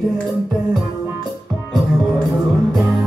down, down. Okay, well, come down,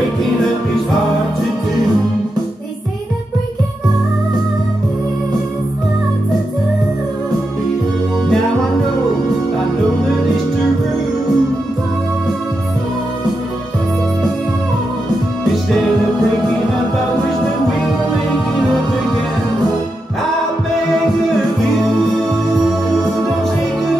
Breaking up is hard to do. They say that breaking up is hard to do. Now I know, I know that